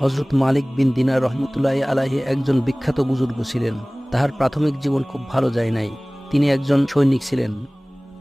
হজরত মালিক বিন দিনার রহমতুল্লাহ আলাহি একজন বিখ্যাত বুজুর্গ ছিলেন। তাহার প্রাথমিক জীবন খুব ভালো যায় নাই। তিনি একজন সৈনিক ছিলেন।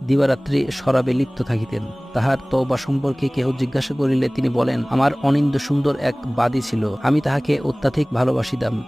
দিবারাত্রি শরাবে লিপ্ত থাকিতেন। তাহার তওবা সম্পর্কে কেহ জিজ্ঞাসা করিলে তিনি বলেন, আমার অনিন্দ সুন্দর এক বাদী ছিল। আমি তাহাকে অত্যাধিক ভালোবাসিতাম।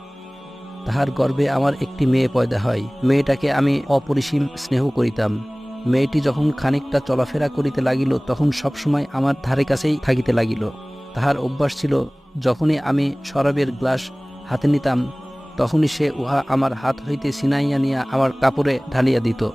তাহার গর্ভে আমার একটি মেয়ে পয়দা হয়। মেয়েটাকে আমি অপরিসীম স্নেহ করিতাম। মেয়েটি যখন খানিকটা চলাফেরা করিতে লাগিল, তখন সবসময় আমার ধারে কাছেই থাকিতে লাগিল। তাহার অভ্যাস ছিল যখনই আমি শরাবের গ্লাস হাতে নিতাম, তখনই সে উহা আমার হাত হইতে ছিনাইয়া নিয়া আমার কাপড়ে ঢালিয়া দিত।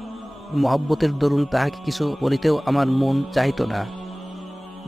মহব্বতের দরুন তাহাকে কিছু বলিতেও আমার মন চাহিত না।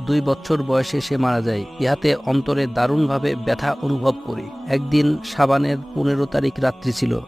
দুই বছর বয়সে সে মারা যায়, ইহাতে অন্তরে দারুণভাবে ব্যথা অনুভব করি। একদিন সাবানের পনেরো তারিখ রাত্রি ছিল।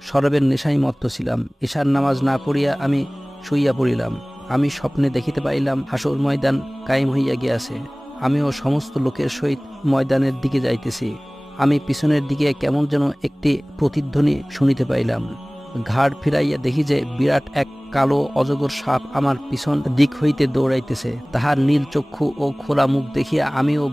সরবের নেশাই মত্ত ছিলাম। ঈশার নামাজ না পড়িয়া আমি শুইয়া পড়িলাম। আমি স্বপ্নে দেখিতে পাইলাম হাসর ময়দান কায়েম হইয়া গিয়াছে। আমিও সমস্ত লোকের সহিত ময়দানের দিকে যাইতেছি। আমি পিছনের দিকে কেমন যেন একটি প্রতিধ্বনি শুনিতে পাইলাম। ঘাড় ফিরাইয়া দেখি যে বিরাট এক কালো অজগর সাপ আমার পিছন দিক হইতে দৌড়াইতেছে। তাহার নীল চক্ষু ও খোলা মুখ দেখিয়া আমিও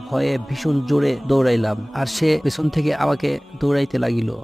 ভয়ে ভীষণ জোরে দৌড়াইলাম। আর সে পেছন থেকে আমাকে দৌড়াইতে লাগিল।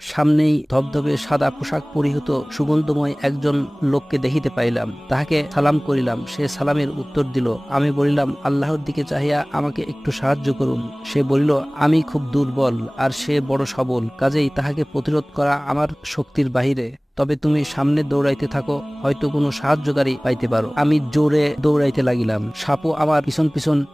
সামনেই ধবধবে সাদা পোশাক পরিহিত সুগন্ধময় একজন লোককে দেখিতে পাইলাম। তাহাকে সালাম করিলাম। সে সালামের উত্তর দিল, আমি বলিলাম, আল্লাহর দিকে চাহিয়া আমাকে একটু সাহায্য করুন। সে বলিল, আমি খুব দুর্বল, আর সে বড় সবল, কাজেই তাহাকে প্রতিরোধ করা আমার শক্তির বাহিরে। তবে তুমি সামনে দৌড়াইতে থাকো, হয়তো কোনো সাহায্যকারী পাইতে পারো। আমি জোরে দৌড়াইতে লাগিলাম। সাপও আমার পিছন পিছন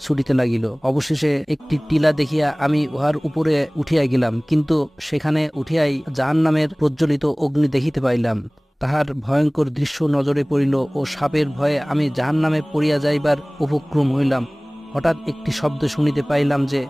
ছুটিতে লাগিল। অবশেষে একটি টিলা দেখিয়া আমি উহার উপরে উঠিয়া গেলাম, কিন্তু সেখানে উঠিয়াই জাহান নামের প্রজ্বলিত অগ্নি দেখিতে পাইলাম। তাহার ভয়ঙ্কর দৃশ্য নজরে পড়িল ও সাপের ভয়ে আমি জাহান নামে পড়িয়া যাইবার উপক্রম হইলাম। হঠাৎ একটি শব্দ শুনিতে পাইলাম যে,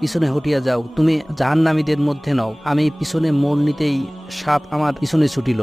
পিছনে হটিয়া যাও, তুমি জাহান্নামীদের মধ্যে নাও। আমি পিছনে মোড় নিতেই সাপ আমার পিছনে ছুটিল,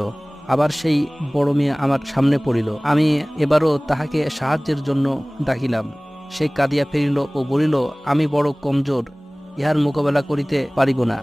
আবার সেই বড় মেয়ে আমার সামনে পড়িল। আমি এবারও তাহাকে সাহায্যের জন্য ডাকিলাম। সে কাঁদিয়া ফেরিল ও বলিল, আমি বড় কমজোর, ইহার মোকাবেলা করিতে পারিব না।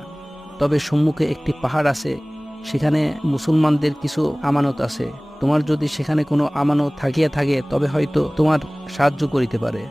তবে সম্মুখে একটি পাহাড় আছে, সেখানে মুসলমানদের কিছু আমানত আছে। তোমার যদি সেখানে কোনো আমানত থাকিয়া থাকে, তবে হয়তো তোমার সাহায্য করিতে পারে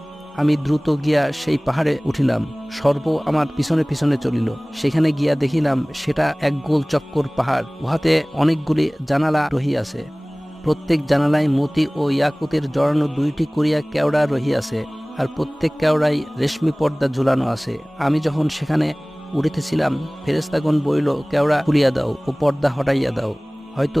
আমি দ্রুত গিয়া সেই পাহাড়ে উঠিলাম। সর্প আমার পিছনে পিছনে চলিল। সেখানে গিয়া দেখিলাম, সেটা এক গোল চক্কর পাহাড়। উহাতে অনেকগুলি জানালা রহিয়াছে। প্রত্যেক জানালায় মতি ও ইয়াকুতের জড়ানো দুইটি করিয়া কেওড়া রহিয়াছে, আর প্রত্যেক কেওড়াই রেশমি পর্দা ঝুলানো আছে। আমি যখন সেখানে উড়িতেছিলাম ফেরেস্তাগণ বইল কেওড়া খুলিয়া দাও ও পর্দা হটাইয়া দাও। হয়তো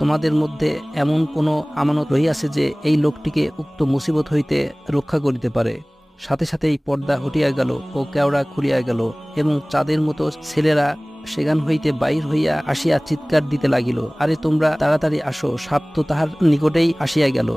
তোমাদের মধ্যে এমন কোনো আমানত রহিয়াছে যে এই লোকটিকে উক্ত মুসিবত হইতে রক্ষা করিতে পারে। সাথে সাথেই পর্দা হটিয়া গেল ও কেওড়া খুলিয়া গেল এবং চাঁদের মতো ছেলেরা সেখান হইতে বাইর হইয়া আসিয়া চিৎকার দিতে লাগিল, আরে তোমরা তাড়াতাড়ি আসো, সাপ তো তাহার নিকটেই আসিয়া গেল।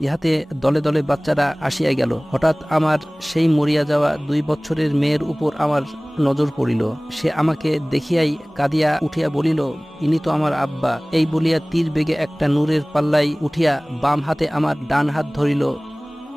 ইহাতে দলে দলে বাচ্চারা আসিয়া গেল। হঠাৎ আমার সেই মরিয়া যাওয়া দুই বছরের মেয়ের উপর আমার নজর পড়িল। সে আমাকে দেখিয়াই কাঁদিয়া উঠিয়া বলিল, ইনি তো আমার আব্বা। এই বলিয়া তীর বেগে একটা নূরের পাল্লাই উঠিয়া বাম হাতে আমার ডান হাত ধরিল।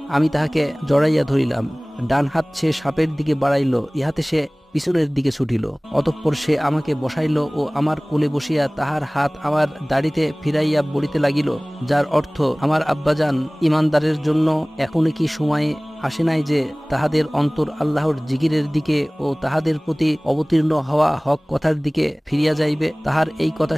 আমি তাহাকে জড়াইয়া ধরিলাম। ডান হাত সে সাপের দিকে বাড়াইল। ইহাতে সে পিছনের দিকে ছুটিল, অতঃপর সে আমাকে বসাইল ও আমার কোলে বসিয়া তাহার হাত আমার দাড়িতে ফিরাইয়া বলিতে লাগিল, যার অর্থ, আমার আব্বাজান ইমানদারের জন্য এখনই কি সময় আসে নাই যে তাহাদের অন্তর আল্লাহর জিগিরের দিকে ও তাহাদের প্রতি অবতীর্ণ হওয়া হক কথার দিকে ফিরিয়া যাইবে? তাহার এই কথা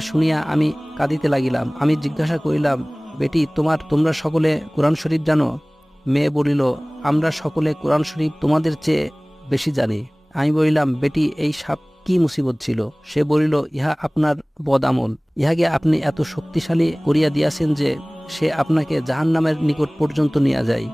শুনিয়া আমি কাঁদিতে লাগিলাম। আমি জিজ্ঞাসা করিলাম, বেটি, তোমার, তোমরা সকলে কোরআন শরীফ জানো? মেয়ে বলিল, আমরা সকলে কোরআন শরীফ তোমাদের চেয়ে বেশি জানি। আমি বলিলাম, বেটি, এই সাপ কি মুসিবত ছিল? সে বলিল, ইহা আপনার বদ আমল ইহাকে আপনি এত শক্তিশালী করিয়া দিয়াছেন যে সে আপনাকে জাহান নামের নিকট পর্যন্ত নিয়ে যায়।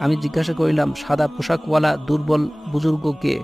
আমি জিজ্ঞাসা করিলাম, সাদা পোশাকওয়ালা দুর্বল বুজুর্গকে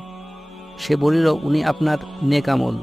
সে বলিল, উনি আপনার নেকামল।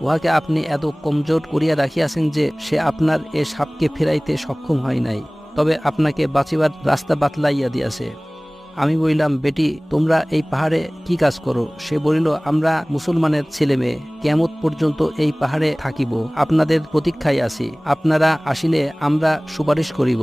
উহাকে আপনি এত কমজোর করিয়া রাখিয়াছেন যে সে আপনার এ সাপকে ফেরাইতে সক্ষম হয় নাই। তবে আপনাকে বাঁচিবার রাস্তা বাতলাইয়া দিয়াছে। আমি বলিলাম, বেটি, তোমরা এই পাহাড়ে কি কাজ করো? সে বলিল, আমরা মুসলমানের ছেলে মেয়ে কেমত পর্যন্ত এই পাহাড়ে থাকিব, আপনাদের প্রতীক্ষায় আছি, আপনারা আসিলে আমরা সুপারিশ করিব।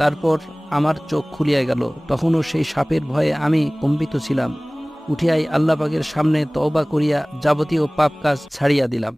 তারপর আমার চোখ খুলিয়া গেল, তখনও সেই সাপের ভয়ে আমি কম্পিত ছিলাম, উঠিয়াই আল্লাহ পাকের সামনে তওবা করিয়া যাবতীয় পাপ কাজ ছাড়িয়া দিলাম।